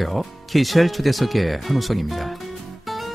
안녕하세요. KCR 초대석의 한우성입니다.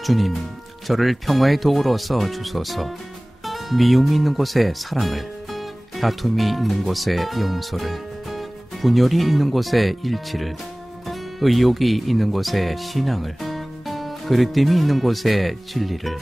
주님, 저를 평화의 도구로 써 주소서. 미움이 있는 곳에 사랑을, 다툼이 있는 곳에 용서를, 분열이 있는 곳에 일치를, 의욕이 있는 곳에 신앙을, 그릇됨이 있는 곳에 진리를,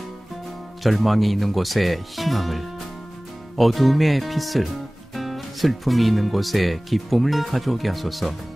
절망이 있는 곳에 희망을, 어두움의 빛을, 슬픔이 있는 곳에 기쁨을 가져오게 하소서.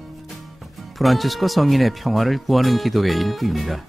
프란치스코 성인의 평화를 구하는 기도의 일부입니다.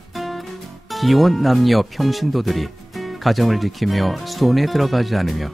기혼 남녀 평신도들이 가정을 지키며 수돈에 들어가지 않으며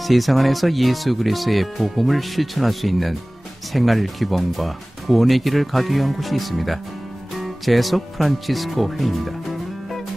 세상 안에서 예수 그리스도의 복음을 실천할 수 있는 생활 규범과 구원의 길을 가기 위한 곳이 있습니다. 제속 프란치스코 회입니다.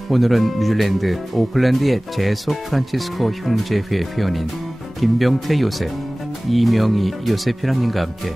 오늘은 뉴질랜드 오클랜드의 제속 프란치스코 형제회 회원인 김병태 요셉, 이명희 요세피나님과 함께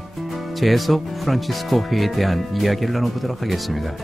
재속 프란치스코 회에 대한 이야기를 나눠보도록 하겠습니다.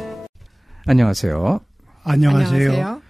안녕하세요. 안녕하세요. 안녕하세요.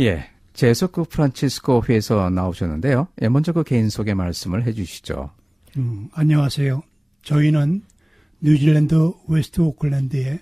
예, 재속 그 프란치스코 회에서 나오셨는데요. 예, 먼저 그 개인 소개 말씀을 해 주시죠. 음, 안녕하세요. 저희는 뉴질랜드 웨스트 오클랜드의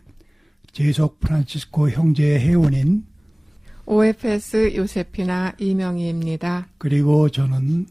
재속 프란치스코 형제회 회원인 OFS 요세피나 이명희입니다. 그리고 저는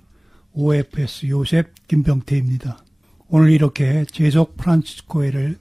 OFS 요셉 김병태입니다. 오늘 이렇게 제속 프란치스코회를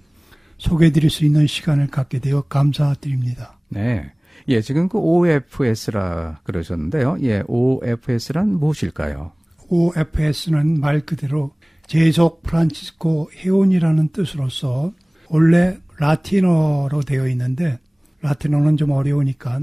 소개해드릴 수 있는 시간을 갖게 되어 감사드립니다. 네. 예, 지금 그 OFS라 그러셨는데요. 예, OFS란 무엇일까요? OFS는 말 그대로 제속 프란치스코 회원이라는 뜻으로서 원래 라틴어로 되어 있는데 라틴어는 좀 어려우니까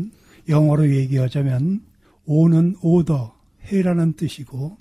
영어로 얘기하자면 O는 오더, 회라는 뜻이고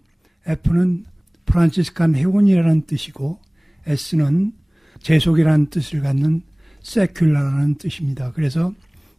F는 Franciscan 회원이라는 뜻이고 S는 재속이라는 뜻을 갖는 secular라는 뜻입니다. 그래서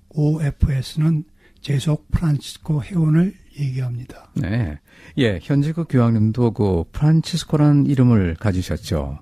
OFS는 재속 프란치스코 회원을 얘기합니다. 네. 예, 현재 그 교황님도 그 프란치스코라는 이름을 가지셨죠.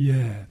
예.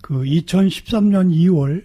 그 2013년 2월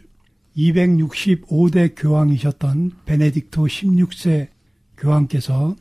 265대 교황이셨던 베네딕토 16세 교황께서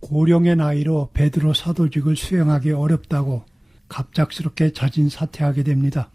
고령의 나이로 베드로 사도직을 수행하기 어렵다고 갑작스럽게 자진 사퇴하게 됩니다.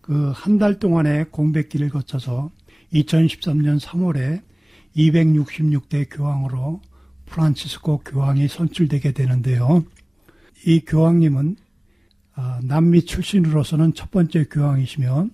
그 한 달 동안의 공백기를 거쳐서 2013년 3월에 266대 교황으로 프란치스코 교황이 선출되게 되는데요. 이 교황님은 아, 남미 출신으로서는 첫 번째 교황이시며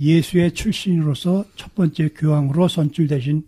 예수의 출신으로서 첫 번째 교황으로 선출되신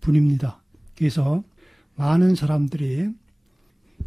분입니다. 그래서 많은 사람들이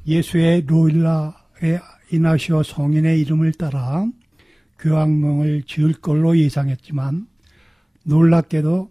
예수의 로일라의 이나시오 성인의 이름을 따라 교황명을 지을 걸로 예상했지만 놀랍게도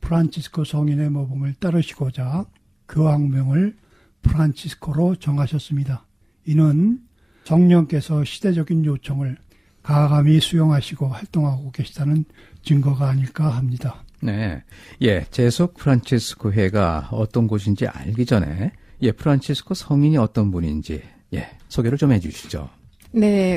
프란치스코 성인의 모범을 따르시고자 교황명을 프란치스코로 정하셨습니다. 이는 정령께서 시대적인 요청을 가감히 수용하시고 활동하고 계시다는 증거가 아닐까 합니다. 네. 예, 제속 프란치스코 회가 어떤 곳인지 알기 전에 예, 프란치스코 성인이 어떤 분인지 예, 소개를 좀 해주시죠. 네,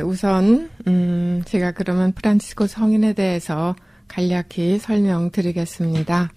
우선 음, 제가 그러면 프란치스코 성인에 대해서 간략히 설명드리겠습니다.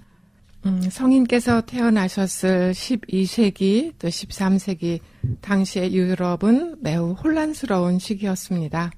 음, 성인께서 태어나셨을 12세기 또 13세기 당시의 유럽은 매우 혼란스러운 시기였습니다.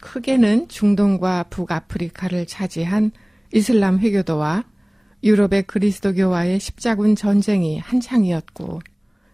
크게는 중동과 북아프리카를 차지한 이슬람 회교도와 유럽의 그리스도교와의 십자군 전쟁이 한창이었고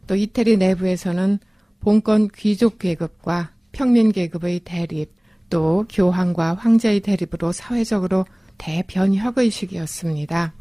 또 이태리 내부에서는 본권 귀족 계급과 평민 계급의 대립, 또 교황과 황제의 대립으로 사회적으로 대변혁의 시기였습니다.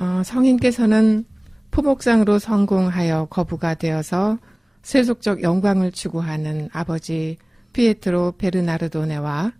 어, 성인께서는 포목상으로 성공하여 거부가 되어서 세속적 영광을 추구하는 아버지 피에트로 베르나르도네와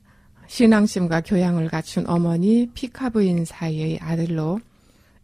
신앙심과 교양을 갖춘 어머니 피카 부인 사이의 아들로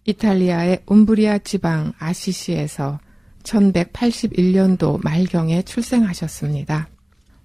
이탈리아의 움브리아 지방 아시시에서 1181년도 말경에 출생하셨습니다.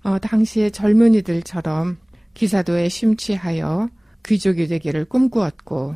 어, 당시의 젊은이들처럼 기사도에 심취하여 귀족이 되기를 꿈꾸었고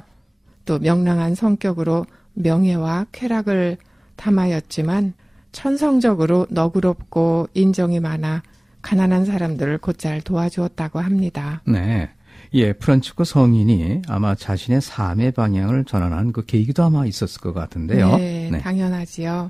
또 명랑한 성격으로 명예와 쾌락을 탐하였지만 천성적으로 너그럽고 인정이 많아 가난한 사람들을 곧잘 도와주었다고 합니다. 네. 예, 프란치코 성인이 아마 자신의 삶의 방향을 전환한 그 계기도 아마 있었을 것 같은데요. 네, 네. 당연하지요.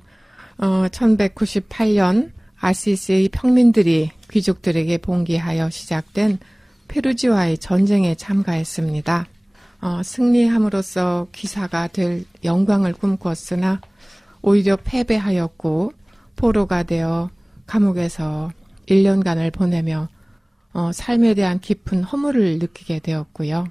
어, 1198년 아시시의 평민들이 귀족들에게 봉기하여 시작된 페루지와의 전쟁에 참가했습니다. 어, 승리함으로써 기사가 될 영광을 꿈꿨으나 오히려 패배하였고 포로가 되어 감옥에서 1년간을 보내며 어, 삶에 대한 깊은 허물을 느끼게 되었고요.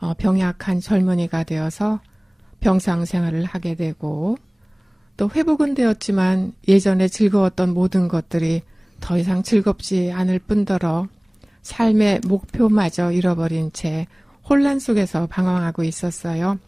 어, 병약한 젊은이가 되어서 병상 생활을 하게 되고 또 회복은 되었지만 예전에 즐거웠던 모든 것들이 더 이상 즐겁지 않을 뿐더러 삶의 목표마저 잃어버린 채 혼란 속에서 방황하고 있었어요.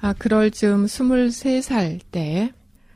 아, 그럴 즈음 23살 때,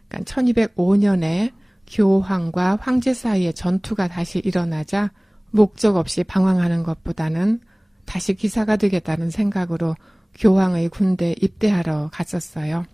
그러니까 1205년에 교황과 황제 사이의 전투가 다시 일어나자 목적 없이 방황하는 것보다는 다시 기사가 되겠다는 생각으로 교황의 군대 입대하러 갔었어요.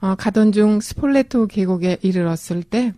어, 가던 중 스폴레토 계곡에 이르렀을 때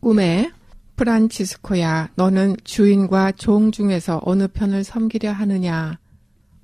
꿈에 프란치스코야 너는 주인과 종 중에서 어느 편을 섬기려 하느냐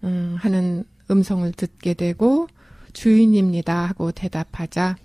음, 하는 음성을 듣게 되고 주인입니다 하고 대답하자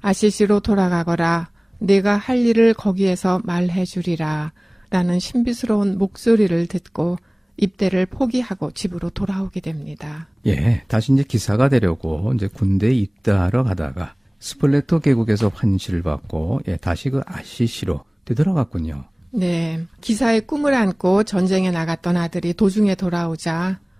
아시시로 돌아가거라 내가 할 일을 거기에서 말해 주리라 라는 신비스러운 목소리를 듣고 입대를 포기하고 집으로 돌아오게 됩니다. 예, 다시 이제 기사가 되려고 이제 군대에 입대하러 가다가 스플레토 계곡에서 환시를 받고 예, 다시 그 아시시로 되돌아갔군요. 네, 기사의 꿈을 안고 전쟁에 나갔던 아들이 도중에 돌아오자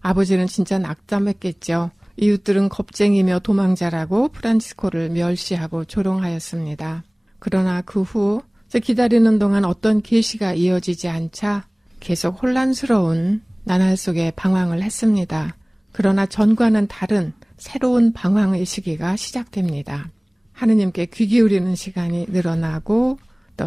아버지는 진짜 낙담했겠죠. 이웃들은 겁쟁이며 도망자라고 프란치스코를 멸시하고 조롱하였습니다. 그러나 그 후 기다리는 동안 어떤 계시가 이어지지 않자 계속 혼란스러운 나날 속에 방황을 했습니다. 그러나 전과는 다른 새로운 방황의 시기가 시작됩니다. 하느님께 귀 기울이는 시간이 늘어나고 또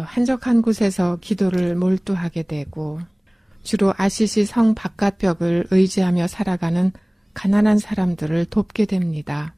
한적한 곳에서 기도를 몰두하게 되고 주로 아시시 성 바깥벽을 의지하며 살아가는 가난한 사람들을 돕게 됩니다.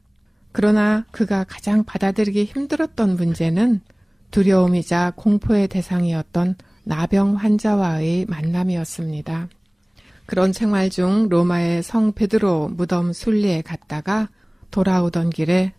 그러나 그가 가장 받아들이기 힘들었던 문제는 두려움이자 공포의 대상이었던 나병 환자와의 만남이었습니다. 그런 생활 중 로마의 성 베드로 무덤 순리에 갔다가 돌아오던 길에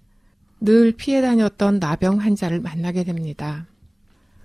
늘 피해 다녔던 나병 환자를 만나게 됩니다.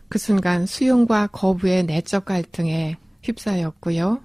그 순간 수용과 거부의 내적 갈등에 휩싸였고요.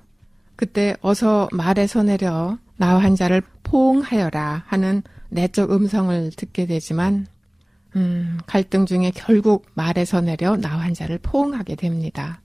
그때 어서 말에서 내려 나 환자를 포옹하여라 하는 내적 음성을 듣게 되지만 음, 갈등 중에 결국 말에서 내려 나 환자를 포옹하게 됩니다.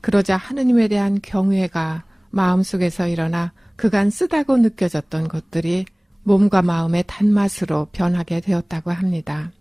그러자 하느님에 대한 경외가 마음속에서 일어나 그간 쓰다고 느껴졌던 것들이 몸과 마음의 단맛으로 변하게 되었다고 합니다.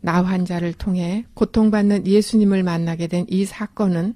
나 환자를 통해 고통받는 예수님을 만나게 된 이 사건은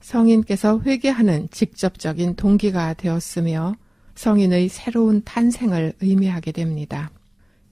성인께서 회개하는 직접적인 동기가 되었으며 성인의 새로운 탄생을 의미하게 됩니다.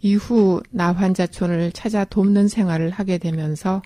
이후 나 환자촌을 찾아 돕는 생활을 하게 되면서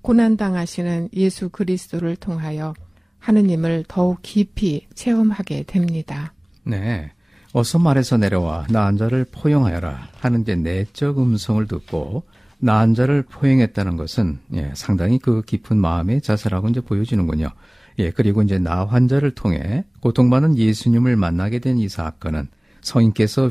고난당하시는 예수 그리스도를 통하여 하느님을 더욱 깊이 체험하게 됩니다. 네. 어서 말해서 내려와 나 환자를 포용하여라 하는 데 내적 음성을 듣고 나 환자를 포용했다는 것은 예, 상당히 그 깊은 마음의 자세라고 이제 보여지는군요. 예, 그리고 이제 나 환자를 통해 고통받는 예수님을 만나게 된 이 사건은 성인께서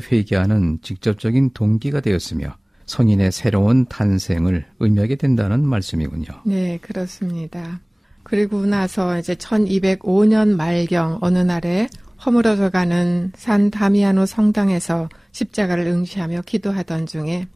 회개하는 직접적인 동기가 되었으며 성인의 새로운 탄생을 의미하게 된다는 말씀이군요. 네, 그렇습니다. 그리고 나서 이제 1205년 말경 어느 날에 허물어져 가는 산 다미아노 성당에서 십자가를 응시하며 기도하던 중에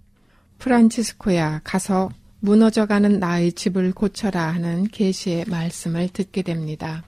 프란치스코야 가서 무너져 가는 나의 집을 고쳐라 하는 계시의 말씀을 듣게 됩니다.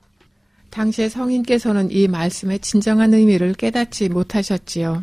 당시에 성인께서는 이 말씀의 진정한 의미를 깨닫지 못하셨지요.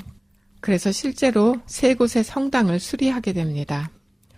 그래서 실제로 세 곳의 성당을 수리하게 됩니다.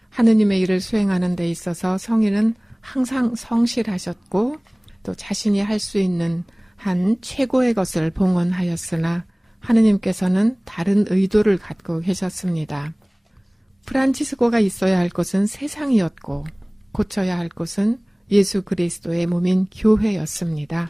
하느님의 일을 수행하는 데 있어서 성인은 항상 성실하셨고 또 자신이 할 수 있는 한 최고의 것을 봉헌하였으나 하느님께서는 다른 의도를 갖고 계셨습니다. 프란치스코가 있어야 할 것은 세상이었고 고쳐야 할 것은 예수 그리스도의 몸인 교회였습니다.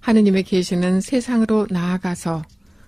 하느님의 계시는 세상으로 나아가서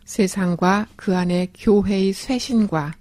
세상과 그 안에 교회의 쇄신과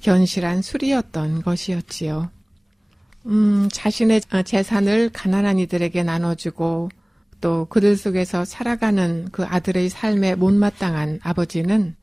견실한 수리였던 것이었지요. 음, 자신의 재산을 가난한 이들에게 나눠주고 또 그들 속에서 살아가는 그 아들의 삶에 못마땅한 아버지는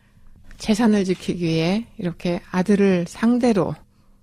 재산을 지키기 위해 이렇게 아들을 상대로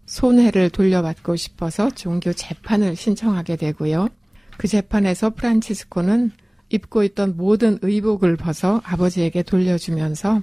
손해를 돌려받고 싶어서 종교 재판을 신청하게 되고요. 그 재판에서 프란치스코는 입고 있던 모든 의복을 벗어 아버지에게 돌려주면서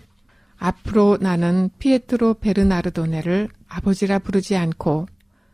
앞으로 나는 피에트로 베르나르도네를 아버지라 부르지 않고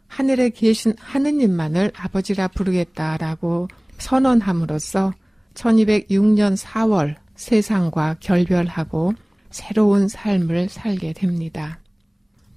하늘에 계신 하느님만을 아버지라 부르겠다라고 선언함으로써 1206년 4월 세상과 결별하고 새로운 삶을 살게 됩니다.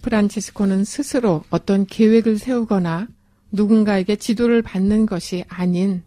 프란치스코는 스스로 어떤 계획을 세우거나 누군가에게 지도를 받는 것이 아닌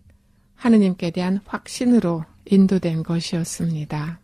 하느님께 대한 확신으로 인도된 것이었습니다.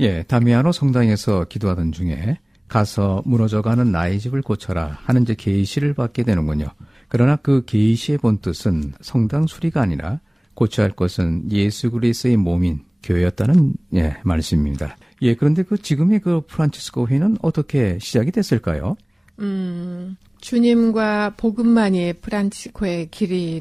예, 다미아노 성당에서 기도하던 중에 가서 무너져가는 나의 집을 고쳐라 하는 제 계시를 받게 되는군요. 그러나 그 계시의 본 뜻은 성당 수리가 아니라 고쳐야 할 것은 예수 그리스의 몸인 교회였다는 예, 말씀입니다. 예, 그런데 그 지금의 그 프란치스코 회는 어떻게 시작이 됐을까요? 음, 주님과 복음만이 프란치스코의 길이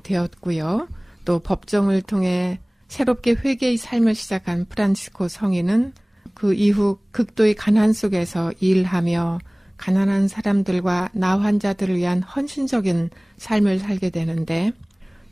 되었고요. 또 법정을 통해 새롭게 회개의 삶을 시작한 프란치스코 성인은 그 이후 극도의 가난 속에서 일하며 가난한 사람들과 나 환자들을 위한 헌신적인 삶을 살게 되는데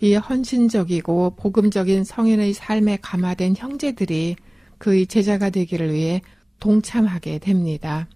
이 헌신적이고 복음적인 성인의 삶에 감화된 형제들이 그의 제자가 되기를 위해 동참하게 됩니다.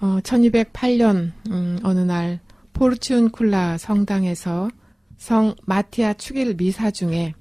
어, 1208년 음, 어느 날 포르치운쿨라 성당에서 성 마티아 축일 미사 중에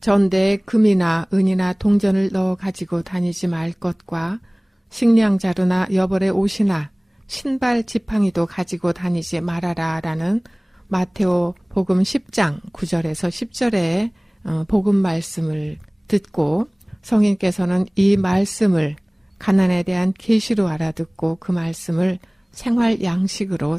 전대에 금이나 은이나 동전을 넣어 가지고 다니지 말 것과 식량 자루나 여벌의 옷이나 신발 지팡이도 가지고 다니지 말아라라는 마테오 복음 10장 9절에서 10절의 어, 복음 말씀을 듣고 성인께서는 이 말씀을 가난에 대한 계시로 알아듣고 그 말씀을 생활 양식으로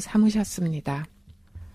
삼으셨습니다.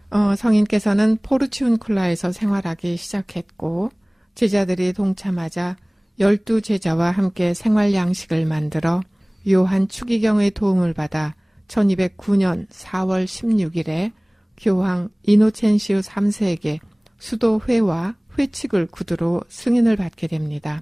어, 성인께서는 포르치운쿨라에서 생활하기 시작했고 제자들이 동참하자 열두 제자와 함께 생활 양식을 만들어 요한 추기경의 도움을 받아 1209년 4월 16일에 교황 이노첸시우 3세에게 수도회와 회칙을 구두로 승인을 받게 됩니다.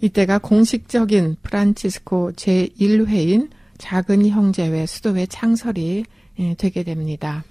이때가 공식적인 프란치스코 제1회인 작은 형제회 수도회 창설이 예, 되게 됩니다.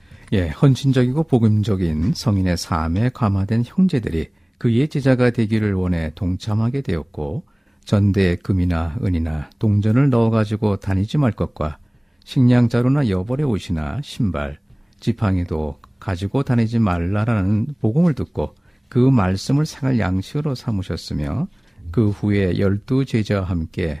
예, 헌신적이고 복음적인 성인의 삶에 감화된 형제들이 그의 제자가 되기를 원해 동참하게 되었고 전대에 금이나 은이나 동전을 넣어가지고 다니지 말 것과 식량 자루나 여벌의 옷이나 신발, 지팡이도 가지고 다니지 말라라는 복음을 듣고 그 말씀을 생활 양식으로 삼으셨으며 그 후에 열두 제자와 함께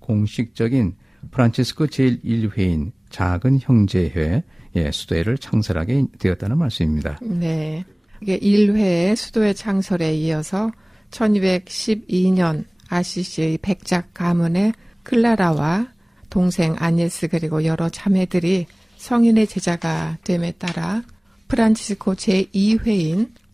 공식적인 프란치스코 제1회인 작은 형제회 예, 수도회를 창설하게 되었다는 말씀입니다. 네. 이게 1회 수도회 창설에 이어서 1212년 아시시의 백작 가문의 클라라와 동생 아니스 그리고 여러 자매들이 성인의 제자가 됨에 따라 프란치스코 제2회인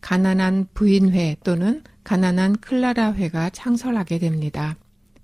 가난한 부인회 또는 가난한 클라라회가 창설하게 됩니다.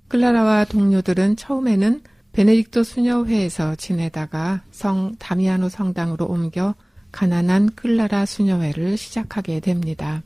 클라라와 동료들은 처음에는 베네딕토 수녀회에서 지내다가 성 다미아노 성당으로 옮겨 가난한 클라라 수녀회를 시작하게 됩니다.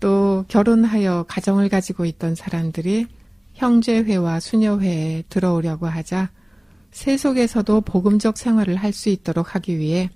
또 결혼하여 가정을 가지고 있던 사람들이 형제회와 수녀회에 들어오려고 하자 세속에서도 복음적 생활을 할 수 있도록 하기 위해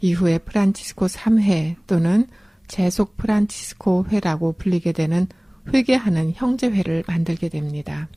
이후에 프란치스코 3회 또는 제속 프란치스코 회라고 불리게 되는 회개하는 형제회를 만들게 됩니다.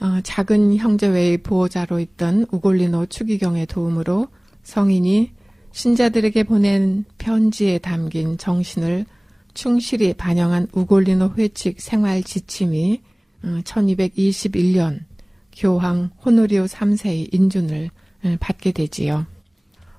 어, 작은 형제회의 보호자로 있던 우골리노 추기경의 도움으로 성인이 신자들에게 보낸 편지에 담긴 정신을 충실히 반영한 우골리노 회칙 생활 지침이 1221년 어, 교황 호노리오 3세의 인준을 어, 받게 되지요.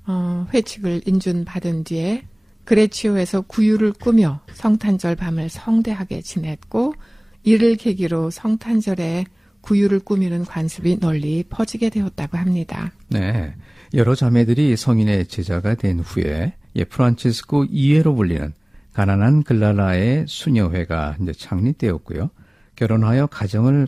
어, 회칙을 인준받은 뒤에 그레치오에서 구유를 꾸며 성탄절 밤을 성대하게 지냈고 이를 계기로 성탄절에 구유를 꾸미는 관습이 널리 퍼지게 되었다고 합니다. 네. 여러 자매들이 성인의 제자가 된 후에 예, 프란치스코 2회로 불리는 가난한 글라라의 수녀회가 이제 창립되었고요. 결혼하여 가정을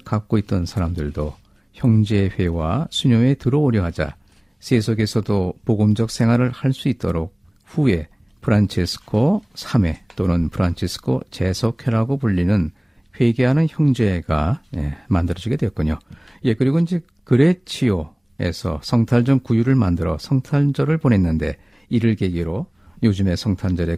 갖고 있던 사람들도 형제회와 수녀회에 들어오려 하자 세속에서도 복음적 생활을 할 수 있도록 후에 프란치스코 3회 또는 프란치스코 제석회라고 불리는 회개하는 형제가 예, 만들어지게 되었군요. 예, 그리고 이제 그레치오에서 성탄절 구유를 만들어 성탄절을 보냈는데 이를 계기로 요즘의 성탄절의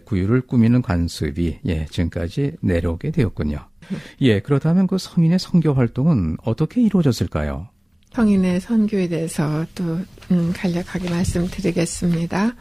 구유를 꾸미는 관습이 예, 지금까지 내려오게 되었군요. 예, 그렇다면 그 성인의 성교 활동은 어떻게 이루어졌을까요? 성인의 선교에 대해서 또 음, 간략하게 말씀드리겠습니다.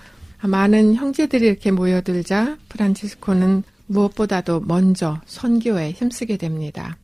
많은 형제들이 이렇게 모여들자 프란치스코는 무엇보다도 먼저 선교에 힘쓰게 됩니다.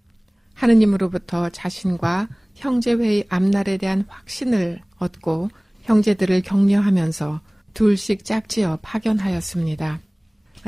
하느님으로부터 자신과 형제회의 앞날에 대한 확신을 얻고 형제들을 격려하면서 둘씩 짝지어 파견하였습니다.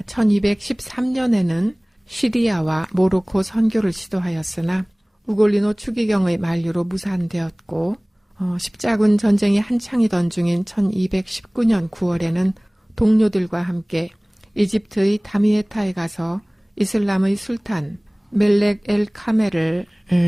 1213년에는 시리아와 모로코 선교를 시도하였으나 우골리노 추기경의 만류로 무산되었고 어, 십자군 전쟁이 한창이던 중인 1219년 9월에는 동료들과 함께 이집트의 다미에타에 가서 이슬람의 술탄 멜렉 엘 카멜을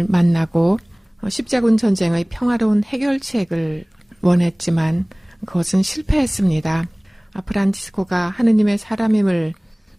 만나고 어, 십자군 전쟁의 평화로운 해결책을 원했지만 그것은 실패했습니다. 아, 프란치스코가 하느님의 사람임을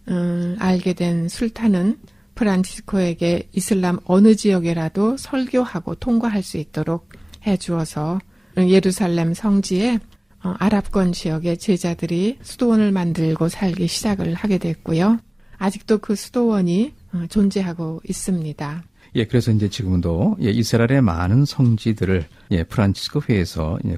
음, 알게 된 술탄은 프란치스코에게 이슬람 어느 지역에라도 설교하고 통과할 수 있도록 해주어서 예루살렘 성지에 어, 아랍권 지역의 제자들이 수도원을 만들고 살기 시작을 하게 됐고요. 아직도 그 수도원이 어, 존재하고 있습니다. 예, 그래서 이제 지금도 예, 이스라엘의 많은 성지들을 예, 프란치스코 회에서 예,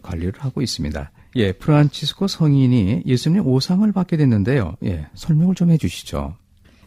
관리를 하고 있습니다. 예, 프란치스코 성인이 예수님의 오상을 받게 됐는데요. 예, 설명을 좀 해주시죠.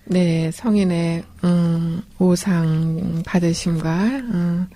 네, 성인의 음, 오상 받으심과 음,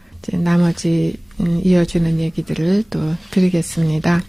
나머지 음, 이어주는 얘기들을 또 드리겠습니다.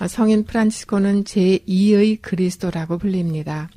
아, 성인 프란치스코는 제2의 그리스도라고 불립니다.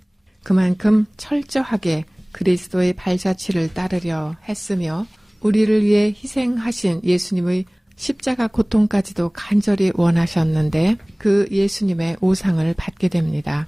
그만큼 철저하게 그리스도의 발자취를 따르려 했으며 우리를 위해 희생하신 예수님의 십자가 고통까지도 간절히 원하셨는데 그 예수님의 오상을 받게 됩니다.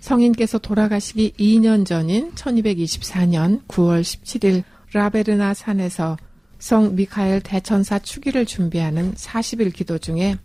성인께서 돌아가시기 2년 전인 1224년 9월 17일 라베르나 산에서 성 미카엘 대천사 추기를 준비하는 40일 기도 중에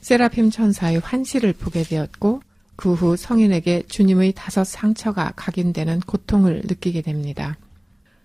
세라핌 천사의 환시를 보게 되었고 그 후 성인에게 주님의 다섯 상처가 각인되는 고통을 느끼게 됩니다.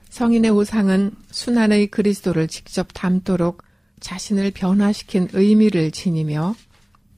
성인의 우상은 순환의 그리스도를 직접 담도록 자신을 변화시킨 의미를 지니며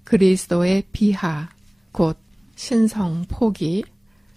그리스도의 비하, 곧 신성, 포기,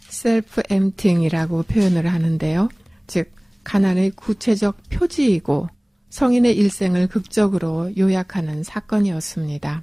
셀프 엠팅이라고 표현을 하는데요. 즉, 가난의 구체적 표지이고 성인의 일생을 극적으로 요약하는 사건이었습니다.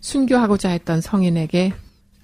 순교하고자 했던 성인에게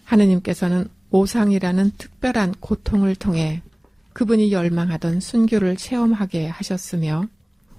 하느님께서는 오상이라는 특별한 고통을 통해 그분이 열망하던 순교를 체험하게 하셨으며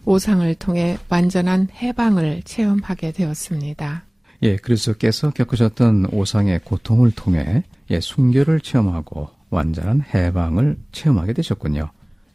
오상을 통해 완전한 해방을 체험하게 되었습니다. 예, 그리스도께서 겪으셨던 오상의 고통을 통해 예, 순교를 체험하고 완전한 해방을 체험하게 되셨군요.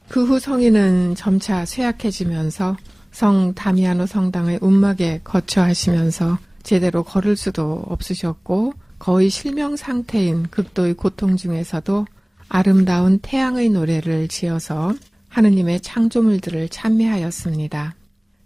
그 후 성인은 점차 쇠약해지면서 성 다미아노 성당의 움막에 거처하시면서 제대로 걸을 수도 없으셨고 거의 실명 상태인 극도의 고통 중에서도 아름다운 태양의 노래를 지어서 하느님의 창조물들을 찬미하였습니다.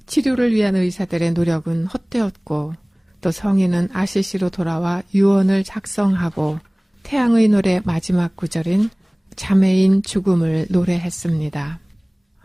치료를 위한 의사들의 노력은 헛되었고 또 성인은 아시시로 돌아와 유언을 작성하고 태양의 노래 마지막 구절인 자매인 죽음을 노래했습니다.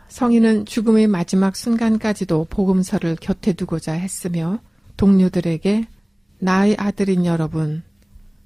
성인은 죽음의 마지막 순간까지도 복음서를 곁에 두고자 했으며 동료들에게 나의 아들인 여러분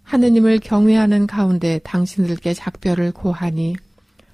하느님을 경외하는 가운데 당신들께 작별을 고하니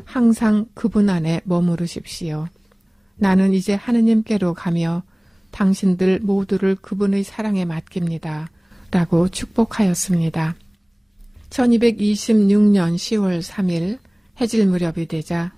항상 그분 안에 머무르십시오. 나는 이제 하느님께로 가며 당신들 모두를 그분의 사랑에 맡깁니다. 라고 축복하였습니다. 1226년 10월 3일 해질 무렵이 되자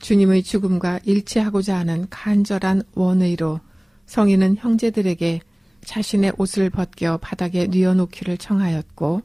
주님의 죽음과 일치하고자 하는 간절한 원의로 성인은 형제들에게 자신의 옷을 벗겨 바닥에 뉘어놓기를 청하였고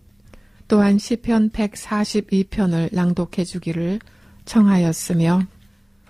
또한 시편 142편을 낭독해 주기를 청하였으며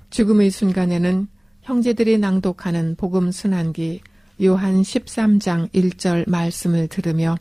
죽음의 순간에는 형제들이 낭독하는 복음 순환기 요한 13장 1절 말씀을 들으며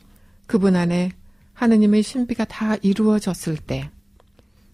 그분 안에 하느님의 신비가 다 이루어졌을 때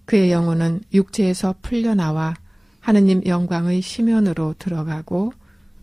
그의 영혼은 육체에서 풀려나와 하느님 영광의 시면으로 들어가고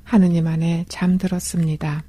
하느님 안에 잠들었습니다.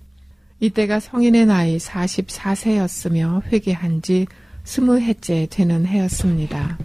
이때가 성인의 나이 44세였으며 회개한 지 스무 해째 되는 해였습니다.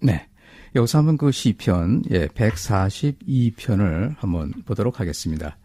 네. 여기서 한번 그 시편, 예, 142편을 한번 보도록 하겠습니다.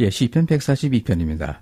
예, 시편 142편입니다.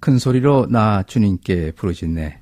큰 소리로 나 주님께 부르짖네.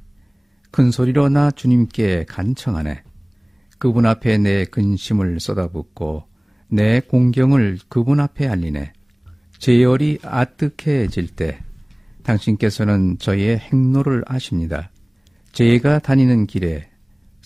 큰 소리로 나 주님께 간청하네. 그분 앞에 내 근심을 쏟아붓고 내 공경을 그분 앞에 알리네. 제열이 아득해질 때 당신께서는 저의 행로를 아십니다. 제가 다니는 길에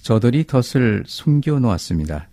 저들이 덫을 숨겨 놓았습니다.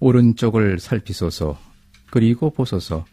오른쪽을 살피소서 그리고 보소서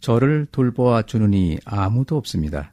저를 돌보아 주느니 아무도 없습니다.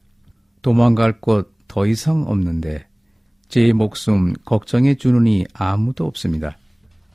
도망갈 곳 더 이상 없는데 제 목숨 걱정해 주느니 아무도 없습니다.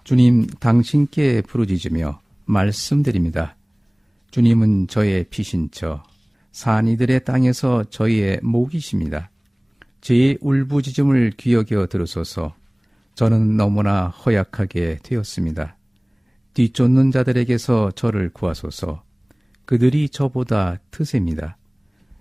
주님 당신께 부르짖으며 말씀드립니다. 주님은 저의 피신처 산이들의 땅에서 저희의 목이십니다. 제 울부짖음을 귀여겨 들으소서 저는 너무나 허약하게 되었습니다. 뒤쫓는 자들에게서 저를 구하소서 그들이 저보다 트셉니다.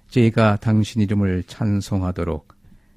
제가 당신 이름을 찬송하도록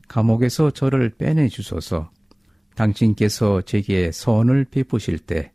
감옥에서 저를 빼내 주소서. 당신께서 제게 선을 베푸실 때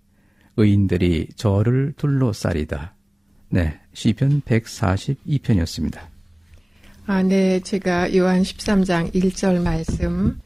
의인들이 저를 둘러싸리다. 네, 시편 142편이었습니다. 아, 네, 제가 요한 13장 1절 말씀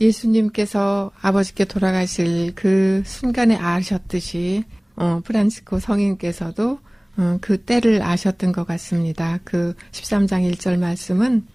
예수님께서 아버지께 돌아가실 그 순간에 아셨듯이 어, 프란치코 성인께서도 어, 그 때를 아셨던 것 같습니다. 그 13장 1절 말씀은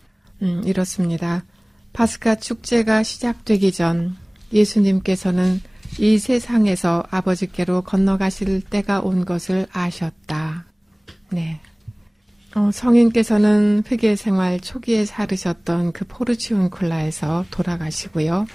음, 이렇습니다. 파스카 축제가 시작되기 전 예수님께서는 이 세상에서 아버지께로 건너가실 때가 온 것을 아셨다. 네. 어, 성인께서는 회계 생활 초기에 살으셨던 그 포르치온 콜라에서 돌아가시고요.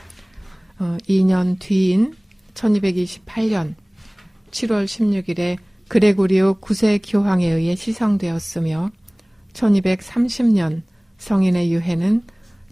어, 2년 뒤인 1228년 7월 16일에 그레고리오 9세 교황에 의해 시성되었으며 1230년 성인의 유해는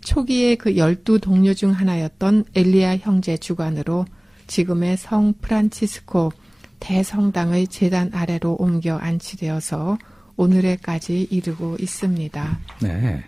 초기의 그 열두 동료 중 하나였던 엘리아 형제 주관으로 지금의 성 프란치스코 대성당의 재단 아래로 옮겨 안치되어서 오늘에까지 이르고 있습니다. 네.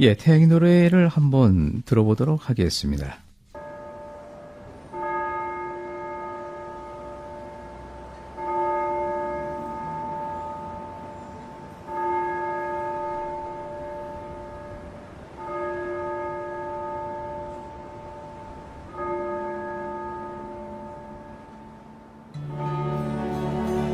예, 태양의 노래를 한번 들어보도록 하겠습니다.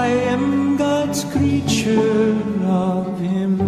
I am God's creature, of Him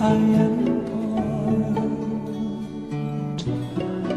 I am part.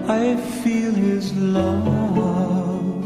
I feel His love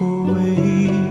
away.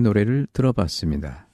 노래를 들어봤습니다.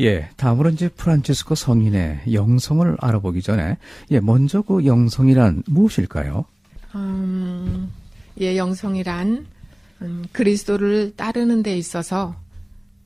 예, 다음으로 이제 프란치스코 성인의 영성을 알아보기 전에, 예, 먼저 그 영성이란 무엇일까요? 음, 예, 영성이란 음, 그리스도를 따르는 데 있어서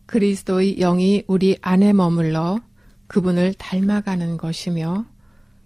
그리스도의 영이 우리 안에 머물러 그분을 닮아가는 것이며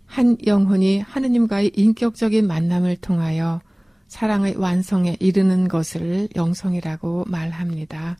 한 영혼이 하느님과의 인격적인 만남을 통하여 사랑의 완성에 이르는 것을 영성이라고 말합니다.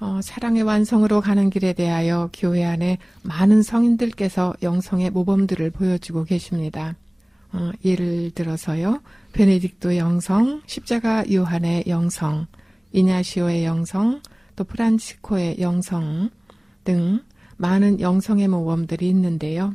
어, 사랑의 완성으로 가는 길에 대하여 교회 안에 많은 성인들께서 영성의 모범들을 보여주고 계십니다. 어, 예를 들어서요, 베네딕토 영성, 십자가 요한의 영성, 이냐시오의 영성, 또 프란치코의 영성 등 많은 영성의 모범들이 있는데요.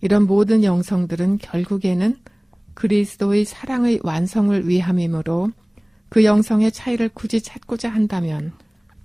이런 모든 영성들은 결국에는 그리스도의 사랑의 완성을 위함이므로 그 영성의 차이를 굳이 찾고자 한다면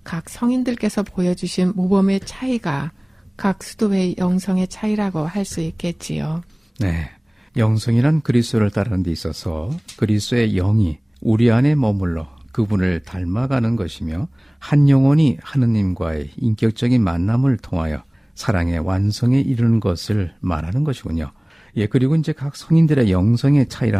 각 성인들께서 보여주신 모범의 차이가 각 수도의 영성의 차이라고 할 수 있겠지요. 네. 영성이란 그리스도를 따르는 데 있어서 그리스도의 영이 우리 안에 머물러 그분을 닮아가는 것이며 한 영혼이 하느님과의 인격적인 만남을 통하여 사랑의 완성에 이르는 것을 말하는 것이군요. 예, 그리고 이제 각 성인들의 영성의 차이라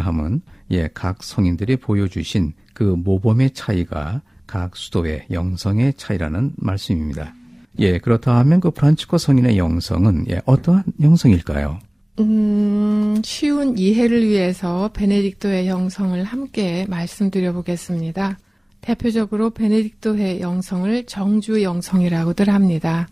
함은 예, 각 성인들이 보여주신 그 모범의 차이가 각 수도의 영성의 차이라는 말씀입니다. 예, 그렇다 하면 그 프란치코 성인의 영성은 예, 어떠한 영성일까요? 음, 쉬운 이해를 위해서 베네딕토의 영성을 함께 말씀드려 보겠습니다. 대표적으로 베네딕토의 영성을 정주 영성이라고들 합니다.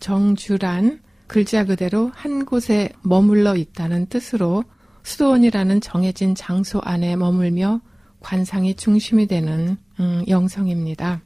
정주란 글자 그대로 한 곳에 머물러 있다는 뜻으로 수도원이라는 정해진 장소 안에 머물며 관상이 중심이 되는 음, 영성입니다.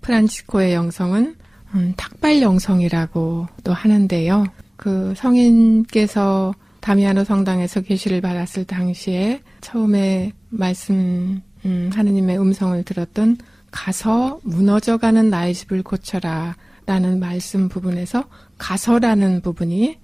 프란치코의 영성은 음, 탁발 영성이라고도 하는데요. 그 성인께서 다미아노 성당에서 계시를 받았을 당시에 처음에 말씀 음, 하느님의 음성을 들었던 가서 무너져가는 나의 집을 고쳐라 라는 말씀 부분에서 가서라는 부분이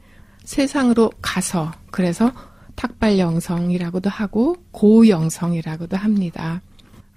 세상으로 가서 그래서 탁발 영성이라고도 하고 고 영성이라고도 합니다.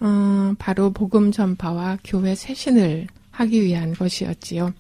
어, 바로 복음 전파와 교회 쇄신을 하기 위한 것이었지요.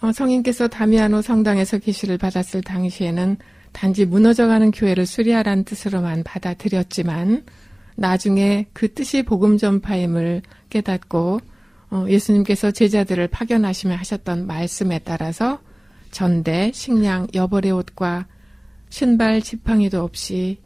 어, 성인께서 다미아노 성당에서 계시를 받았을 당시에는 단지 무너져가는 교회를 수리하라는 뜻으로만 받아들였지만 나중에 그 뜻이 복음 전파임을 깨닫고 어, 예수님께서 제자들을 파견하시며 하셨던 말씀에 따라서 전대, 식량, 여벌의 옷과 신발, 지팡이도 없이 음,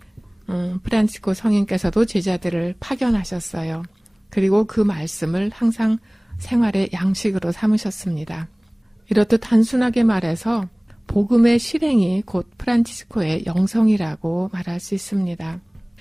프란치코 성인께서도 제자들을 파견하셨어요. 그리고 그 말씀을 항상 생활의 양식으로 삼으셨습니다. 이렇듯 단순하게 말해서 복음의 실행이 곧 프란치스코의 영성이라고 말할 수 있습니다.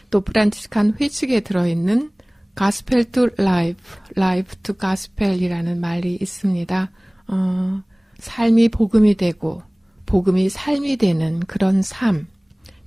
또 Franciscan 회칙에 들어있는 gospel to life, life to gospel이라는 말이 있습니다. 어, 삶이 복음이 되고 복음이 삶이 되는 그런 삶,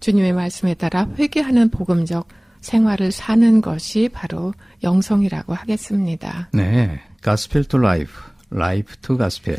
주님의 말씀에 따라 회개하는 복음적 생활을 사는 것이 바로 영성이라고 하겠습니다. 네. gospel to life, life to gospel.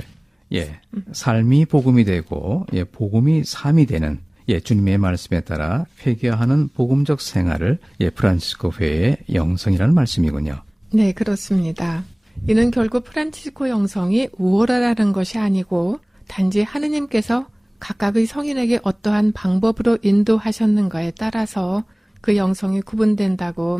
예. 삶이 복음이 되고 예, 복음이 삶이 되는 예, 주님의 말씀에 따라 회개하는 복음적 생활을 예, 프란치스코 회의 영성이라는 말씀이군요. 네, 그렇습니다. 이는 결국 프란치스코 영성이 우월하다는 것이 아니고 단지 하느님께서 각각의 성인에게 어떠한 방법으로 인도하셨는가에 따라서 그 영성이 구분된다고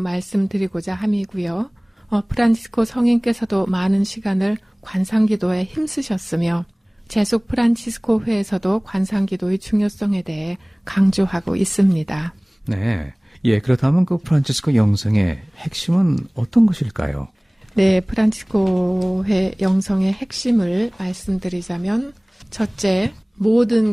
말씀드리고자 함이고요. 어, 프란치스코 성인께서도 많은 시간을 관상기도에 힘쓰셨으며 제속 프란치스코 회에서도 관상기도의 중요성에 대해 강조하고 있습니다. 네. 예, 그렇다면 그 프란치스코 영성의 핵심은 어떤 것일까요? 네, 프란치스코회 영성의 핵심을 말씀드리자면 첫째, 모든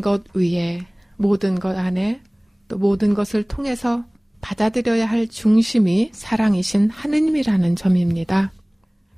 것 위에, 모든 것 안에, 또 모든 것을 통해서 받아들여야 할 중심이 사랑이신 하느님이라는 점입니다.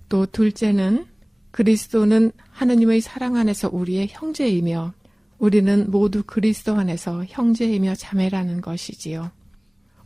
또 둘째는 그리스도는 하느님의 사랑 안에서 우리의 형제이며 우리는 모두 그리스도 안에서 형제이며 자매라는 것이지요.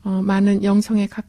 어, 많은 영성의 각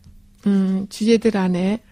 음, 주제들 안에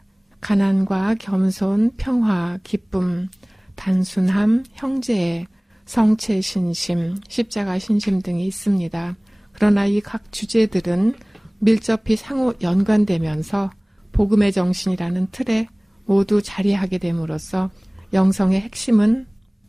가난과 겸손, 평화, 기쁨, 단순함, 형제, 성체 신심, 십자가 신심 등이 있습니다. 그러나 이 각 주제들은 밀접히 상호 연관되면서 복음의 정신이라는 틀에 모두 자리하게 됨으로써 영성의 핵심은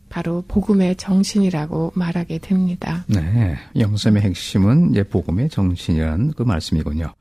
바로 복음의 정신이라고 말하게 됩니다. 네, 영성의 핵심은 이제 복음의 정신이라는 그 말씀이군요.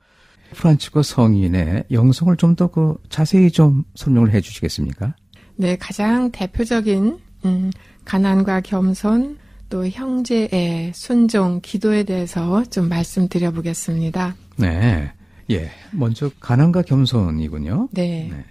프란치코 성인의 영성을 좀 더 그 자세히 좀 설명을 해 주시겠습니까? 네, 가장 대표적인 음, 가난과 겸손 또 형제의 순종, 기도에 대해서 좀 말씀드려 보겠습니다. 네, 예, 먼저 가난과 겸손이군요. 네. 네.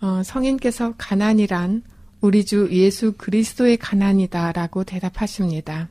어, 성인께서 가난이란 우리 주 예수 그리스도의 가난이다라고 대답하십니다.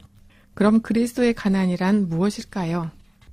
그럼 그리스도의 가난이란 무엇일까요?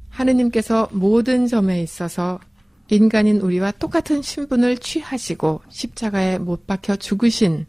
하느님께서 모든 점에 있어서 인간인 우리와 똑같은 신분을 취하시고 십자가에 못 박혀 죽으신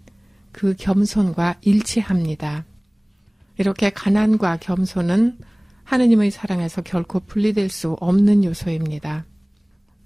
그 겸손과 일치합니다. 이렇게 가난과 겸손은 하느님의 사랑에서 결코 분리될 수 없는 요소입니다.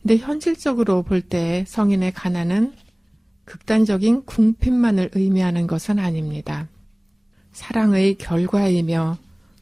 근데 현실적으로 볼 때 성인의 가난은 극단적인 궁핍만을 의미하는 것은 아닙니다. 사랑의 결과이며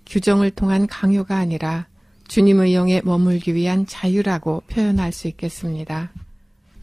규정을 통한 강요가 아니라 주님의 영에 머물기 위한 자유라고 표현할 수 있겠습니다.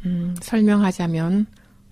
음, 설명하자면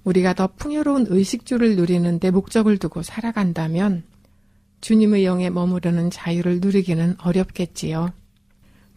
우리가 더 풍요로운 의식주를 누리는 데 목적을 두고 살아간다면 주님의 영에 머무르는 자유를 누리기는 어렵겠지요.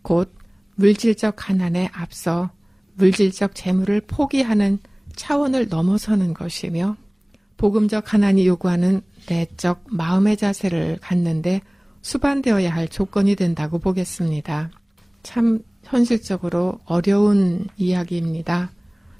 곧 물질적 가난에 앞서 물질적 재물을 포기하는 차원을 넘어서는 것이며 복음적 가난이 요구하는 내적 마음의 자세를 갖는데 수반되어야 할 조건이 된다고 보겠습니다. 참 현실적으로 어려운 이야기입니다.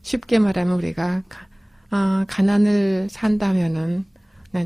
쉽게 말하면 우리가 가, 아, 가난을 산다면은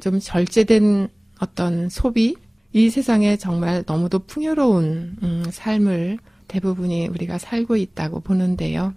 좀 절제된 어떤 소비 이 세상에 정말 너무도 풍요로운 음, 삶을 대부분이 우리가 살고 있다고 보는데요.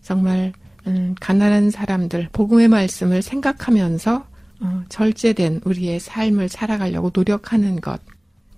정말 음, 가난한 사람들 복음의 말씀을 생각하면서 어, 절제된 우리의 삶을 살아가려고 노력하는 것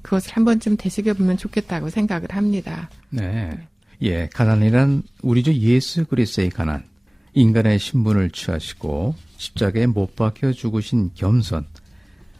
그것을 한 번쯤 되새겨 보면 좋겠다고 생각을 합니다. 네. 예, 가난이란 우리 주 예수 그리스도의 가난, 인간의 신분을 취하시고 십자가에 못 박혀 죽으신 겸손,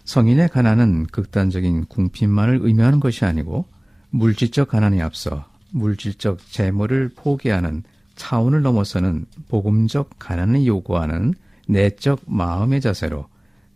성인의 가난은 극단적인 궁핍만을 의미하는 것이 아니고 물질적 가난에 앞서 물질적 재물을 포기하는 차원을 넘어서는 복음적 가난을 요구하는 내적 마음의 자세로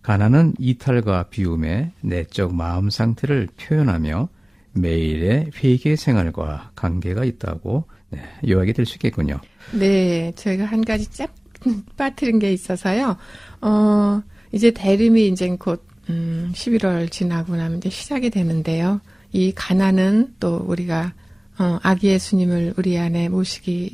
가난은 이탈과 비움의 내적 마음 상태를 표현하며 매일의 회개 생활과 관계가 있다고 네, 요약이 될 수 있겠군요. 네, 저희가 한 가지 짭 빠뜨린 게 있어서요. 어, 이제 대림이 이제 곧 음, 11월 지나고 나면 이제 시작이 되는데요. 이 가난은 또 우리가 어, 아기 예수님을 우리 안에 모시기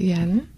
위한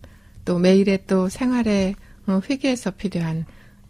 또 매일의 또 생활의 어, 회개에서 필요한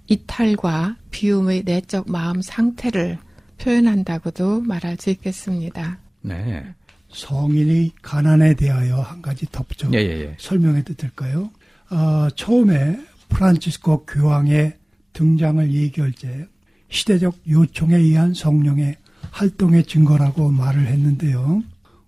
이탈과 비움의 내적 마음 상태를 표현한다고도 말할 수 있겠습니다. 네. 성인이 가난에 대하여 한 가지 덧붙여 예, 예, 예. 설명해도 될까요? 어, 처음에 프란치스코 교황의 등장을 얘기할 때 시대적 요청에 의한 성령의 활동의 증거라고 말을 했는데요.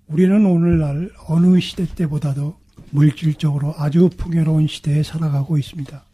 우리는 오늘날 어느 시대 때보다도 물질적으로 아주 풍요로운 시대에 살아가고 있습니다.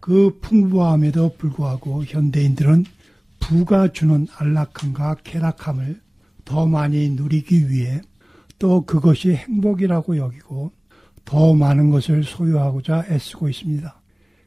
그 풍부함에도 불구하고 현대인들은 부가 주는 안락함과 쾌락함을 더 많이 누리기 위해 또 그것이 행복이라고 여기고 더 많은 것을 소유하고자 애쓰고 있습니다.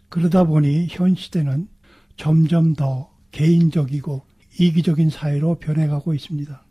그러다 보니 현 시대는 점점 더 개인적이고 이기적인 사회로 변해가고 있습니다.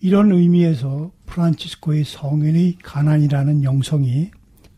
이런 의미에서 프란치스코의 성인의 가난이라는 영성이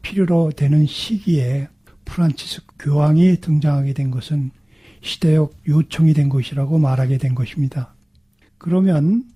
필요로 되는 시기에 프란치스코 교황이 등장하게 된 것은 시대적 요청이 된 것이라고 말하게 된 것입니다. 그러면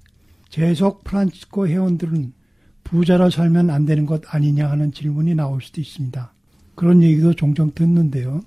재속 프란치스코 회원들은 부자로 살면 안 되는 것 아니냐 하는 질문이 나올 수도 있습니다. 그런 얘기도 종종 듣는데요.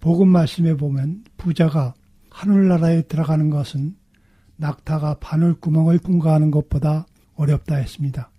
복음 말씀에 보면 부자가 하늘나라에 들어가는 것은 낙타가 바늘구멍을 통과하는 것보다 어렵다 했습니다.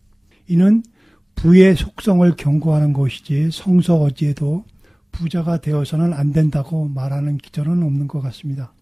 이는 부의 속성을 경고하는 것이지 성서 어디에도 부자가 되어서는 안 된다고 말하는 기절은 없는 것 같습니다.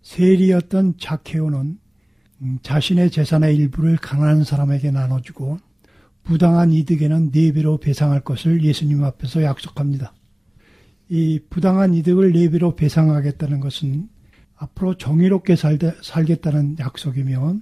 세리였던 자케오는 음, 자신의 재산의 일부를 가난한 사람에게 나눠주고 부당한 이득에는 네 배로 배상할 것을 예수님 앞에서 약속합니다. 이 부당한 이득을 네 배로 배상하겠다는 것은 앞으로 정의롭게 살되, 살겠다는 약속이며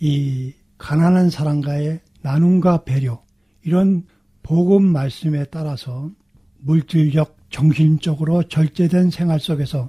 이 가난한 사람과의 나눔과 배려 이런 복음 말씀에 따라서 물질적, 정신적으로 절제된 생활 속에서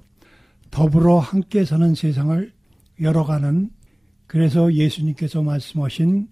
더불어 함께 사는 세상을 열어가는 그래서 예수님께서 말씀하신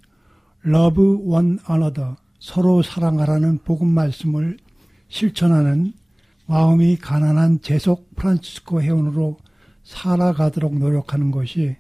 love one another 서로 사랑하라는 복음 말씀을 실천하는 마음이 가난한 제속 프란치스코 회원으로 살아가도록 노력하는 것이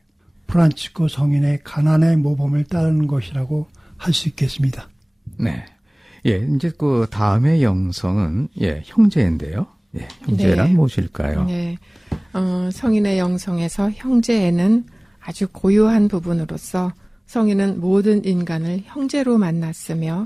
프란치스코 성인의 가난의 모범을 따르는 것이라고 할 수 있겠습니다. 네. 예, 이제 그 다음의 영성은 예, 형제인데요. 예, 형제란 네. 무엇일까요? 네. 어, 성인의 영성에서 형제에는 아주 고유한 부분으로서 성인은 모든 인간을 형제로 만났으며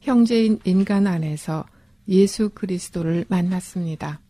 형제인 인간 안에서 예수 그리스도를 만났습니다.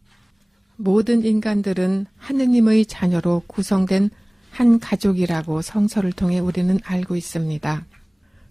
모든 인간들은 하느님의 자녀로 구성된 한 가족이라고 성서를 통해 우리는 알고 있습니다.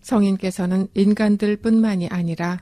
성인께서는 인간들 뿐만이 아니라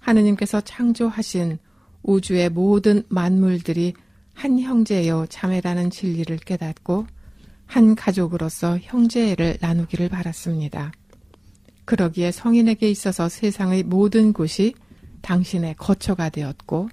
하느님께서 창조하신 우주의 모든 만물들이 한 형제요 자매라는 진리를 깨닫고 한 가족으로서 형제애를 나누기를 바랐습니다. 그러기에 성인에게 있어서 세상의 모든 곳이 당신의 거처가 되었고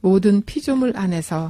모든 피조물 안에서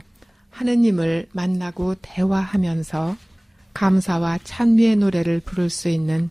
하느님을 만나고 대화하면서 감사와 찬미의 노래를 부를 수 있는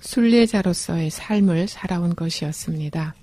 순례자로서의 삶을 살아온 것이었습니다.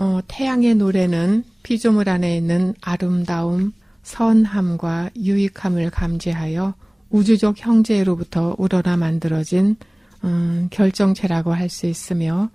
어, 태양의 노래는 피조물 안에 있는 아름다움, 선함과 유익함을 감지하여 우주적 형제로부터 우러나 만들어진 음, 결정체라고 할 수 있으며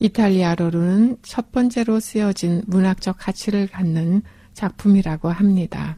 이탈리아어로는 첫 번째로 쓰여진 문학적 가치를 갖는 작품이라고 합니다.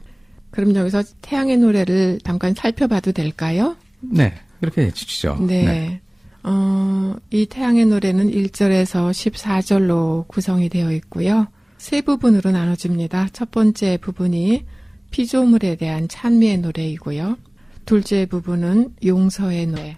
그럼 여기서 태양의 노래를 잠깐 살펴봐도 될까요? 네, 그렇게 해주시죠. 네. 어, 이 태양의 노래는 1절에서 14절로 구성이 되어 있고요. 세 부분으로 나눠집니다. 첫 번째 부분이 피조물에 대한 찬미의 노래이고요. 둘째 부분은 용서의 노래.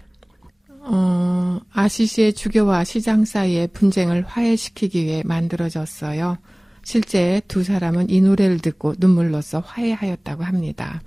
어, 아시시의 주교와 시장 사이의 분쟁을 화해시키기 위해 만들어졌어요. 실제 두 사람은 이 노래를 듣고 눈물로써 화해하였다고 합니다.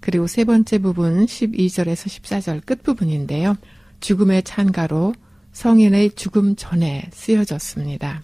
그리고 세 번째 부분 12절에서 14절 끝부분인데요. 죽음의 찬가로 성인의 죽음 전에 쓰여졌습니다.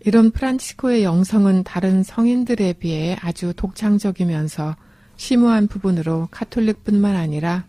이런 프란치스코의 영성은 다른 성인들에 비해 아주 독창적이면서 심오한 부분으로 카톨릭뿐만 아니라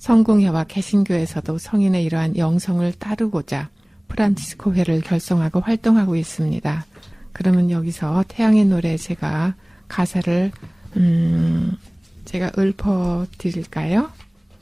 성공회와 개신교에서도 성인의 이러한 영성을 따르고자 프란치스코회를 결성하고 활동하고 있습니다. 그러면 여기서 태양의 노래 제가 가사를 음, 제가 읊어 드릴까요?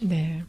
네.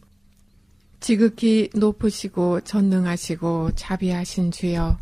지극히 높으시고 전능하시고 자비하신 주여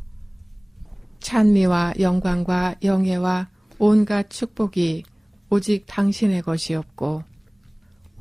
찬미와 영광과 영예와 온갖 축복이 오직 당신의 것이었고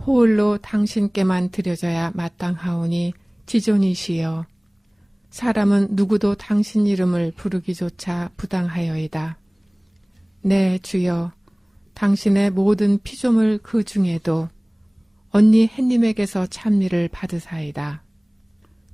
홀로 당신께만 드려져야 마땅하오니 지존이시여 사람은 누구도 당신 이름을 부르기조차 부당하여이다. 네, 주여, 당신의 모든 피조물 그 중에도 언니 햇님에게서 찬미를 받으사이다.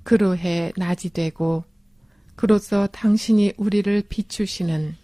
그로해 낮이 되고 그로써 당신이 우리를 비추시는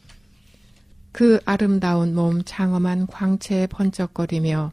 그 아름다운 몸 장엄한 광채에 번쩍거리며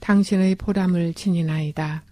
당신의 보람을 지니나이다.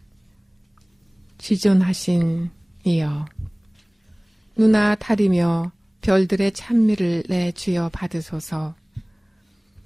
지존하신 이여. 누나 달이며 별들의 찬미를 내 주여 받으소서.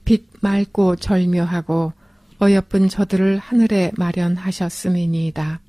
빛 맑고 절묘하고 어여쁜 저들을 하늘에 마련하셨음이니이다.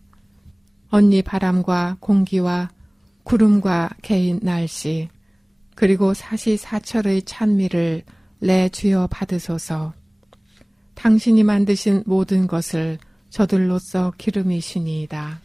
언니 바람과 공기와 구름과 개인 날씨 그리고 사시사철의 찬미를 내 주여 받으소서. 당신이 만드신 모든 것을 저들로서 기름이시니이다.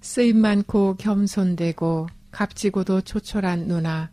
쓰임 많고 겸손되고 값지고도 초촐한 누나,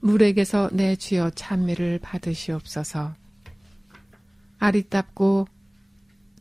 물에게서 내 주여 찬미를 받으시옵소서. 아리답고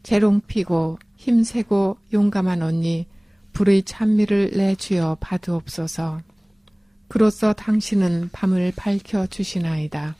재롱피고 힘세고 용감한 언니, 불의 찬미를 내 주여 받으옵소서. 그로써 당신은 밤을 밝혀 주시나이다.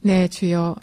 내 주여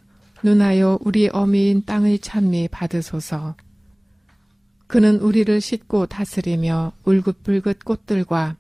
눈하여 우리 어미인 땅의 찬미 받으소서. 그는 우리를 씻고 다스리며 울긋불긋 꽃들과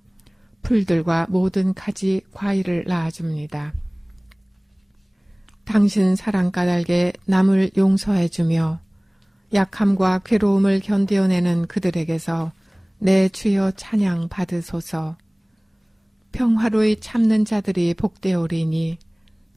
풀들과 모든 가지 과일을 낳아줍니다. 당신 사랑 까닭에 남을 용서해 주며 약함과 괴로움을 견디어내는 그들에게서 내 주여 찬양 받으소서. 평화로이 참는 자들이 복되오리니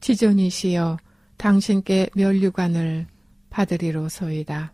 지존이시여 당신께 멸류관을 받으리로소이다.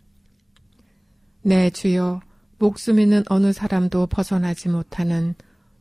내 주여 목숨 있는 어느 사람도 벗어나지 못하는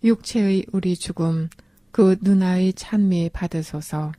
육체의 우리 죽음 그 누나의 찬미 받으소서.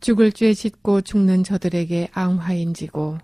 죽을 죄 짓고 죽는 저들에게 앙화인지고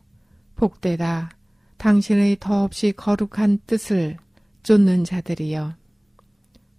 복되다 당신의 더없이 거룩한 뜻을 쫓는 자들이여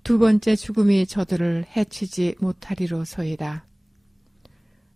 두 번째 죽음이 저들을 해치지 못하리로소이다.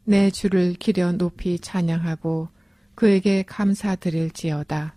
내 주를 기려 높이 찬양하고 그에게 감사드릴지어다.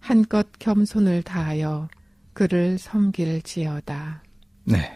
한껏 겸손을 다하여 그를 섬길지어다. 네.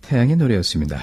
태양의 노래였습니다.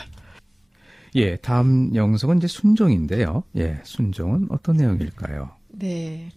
예, 다음 영성은 이제 순종인데요. 예, 순종은 어떤 내용일까요? 네.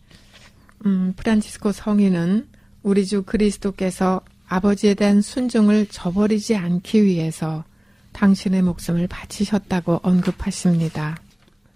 음, 프란치스코 성인은 우리 주 그리스도께서 아버지에 대한 순종을 저버리지 않기 위해서 당신의 목숨을 바치셨다고 언급하십니다.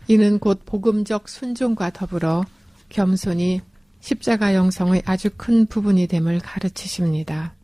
이는 곧 복음적 순종과 더불어 겸손히 십자가 영성의 아주 큰 부분이 됨을 가르치십니다.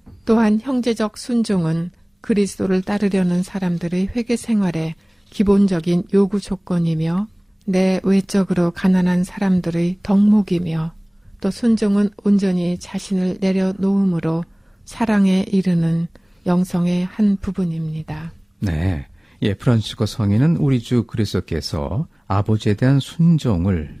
또한 형제적 순종은 그리스도를 따르려는 사람들의 회개 생활의 기본적인 요구 조건이며 내 외적으로 가난한 사람들의 덕목이며 또 순종은 온전히 자신을 내려놓음으로 사랑에 이르는 영성의 한 부분입니다. 네. 예, 프란치스코 성인은 우리 주 그리스도께서 아버지에 대한 순종을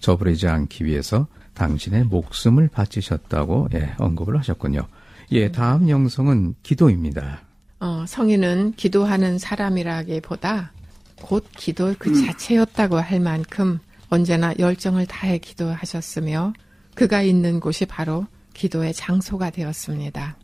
저버리지 않기 위해서 당신의 목숨을 바치셨다고 예, 언급을 하셨군요. 예, 다음 영성은 기도입니다. 어, 성인은 기도하는 사람이라기보다 곧 기도 그 자체였다고 할 만큼 언제나 열정을 다해 기도하셨으며 그가 있는 곳이 바로 기도의 장소가 되었습니다.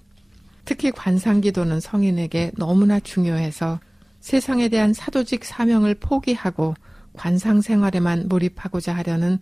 특히 관상기도는 성인에게 너무나 중요해서 세상에 대한 사도직 사명을 포기하고 관상 생활에만 몰입하고자 하려는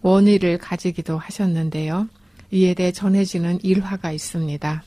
원의를 가지기도 하셨는데요. 이에 대해 전해지는 일화가 있습니다.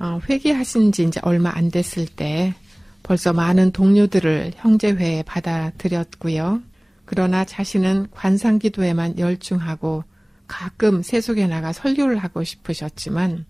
어, 회개하신 지 이제 얼마 안 됐을 때 벌써 많은 동료들을 형제회에 받아들였고요. 그러나 자신은 관상기도에만 열중하고 가끔 세속에 나가 설교를 하고 싶으셨지만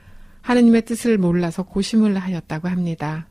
하느님의 뜻을 몰라서 고심을 하였다고 합니다.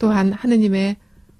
또한 하느님의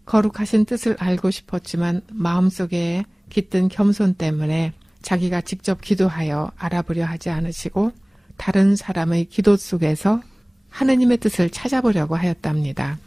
거룩하신 뜻을 알고 싶었지만 마음속에 깃든 겸손 때문에 자기가 직접 기도하여 알아보려 하지 않으시고 다른 사람의 기도 속에서 하느님의 뜻을 찾아보려고 하였답니다.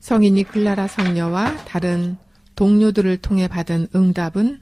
성인이 글라라 성녀와 다른 동료들을 통해 받은 응답은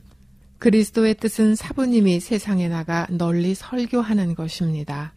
그리스도의 뜻은 사부님이 세상에 나가 널리 설교하는 것입니다.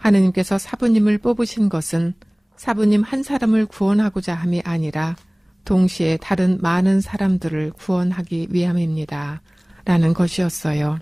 하느님께서 사부님을 뽑으신 것은 사부님 한 사람을 구원하고자 함이 아니라 동시에 다른 많은 사람들을 구원하기 위함입니다. 라는 것이었어요.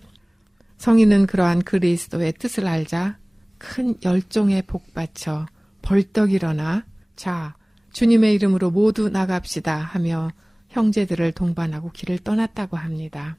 성인은 그러한 그리스도의 뜻을 알자 큰 열정에 복받쳐 벌떡 일어나 자 주님의 이름으로 모두 나갑시다 하며 형제들을 동반하고 길을 떠났다고 합니다.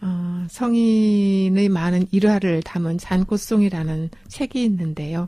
어, 성인의 많은 일화를 담은 잔꽃송이라는 책이 있는데요.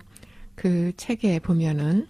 그 책에 보면은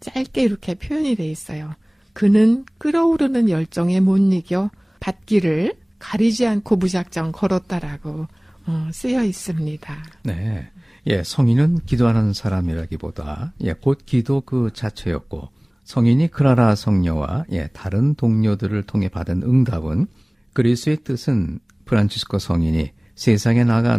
짧게 이렇게 표현이 돼 있어요. 그는 끓어오르는 열정에 못 이겨 밭길을 가리지 않고 무작정 걸었다라고 어, 쓰여 있습니다. 네. 예, 성인은 기도하는 사람이라기보다 예, 곧 기도 그 자체였고 성인이 크라라 성녀와 예, 다른 동료들을 통해 받은 응답은 그리스의 뜻은 프란치스코 성인이 세상에 나가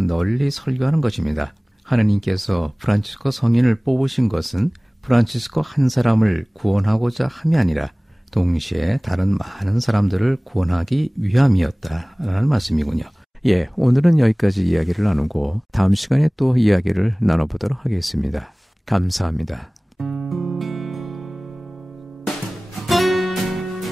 널리 설교하는 것입니다. 하느님께서 프란치스코 성인을 뽑으신 것은 프란치스코 한 사람을 구원하고자 함이 아니라 동시에 다른 많은 사람들을 구원하기 위함이었다라는 말씀이군요. 예, 오늘은 여기까지 이야기를 나누고 다음 시간에 또 이야기를 나눠보도록 하겠습니다. 감사합니다.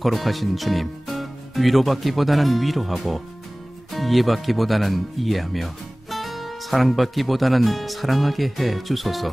거룩하신 주님, 위로받기보다는 위로하고 이해받기보다는 이해하며 사랑받기보다는 사랑하게 해 주소서.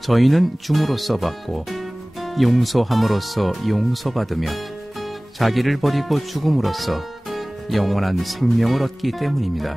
저희는 줌으로써 받고 용서함으로써 용서받으며 자기를 버리고 죽음으로써 영원한 생명을 얻기 때문입니다.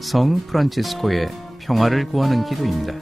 성 프란치스코의 평화를 구하는 기도입니다.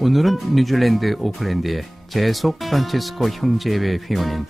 오늘은 뉴질랜드 오클랜드의 제속 프란치스코 형제회 회원인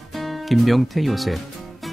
김병태 요셉,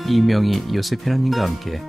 이명희 요셉피나님과 함께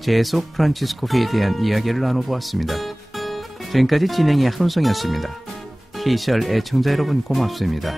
제속 프란치스코 회에 대한 이야기를 나눠보았습니다. 지금까지 진행의 한우성이었습니다. KCR 애청자 여러분 고맙습니다.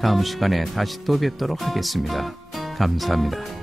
다음 시간에 다시 또 뵙도록 하겠습니다. 감사합니다.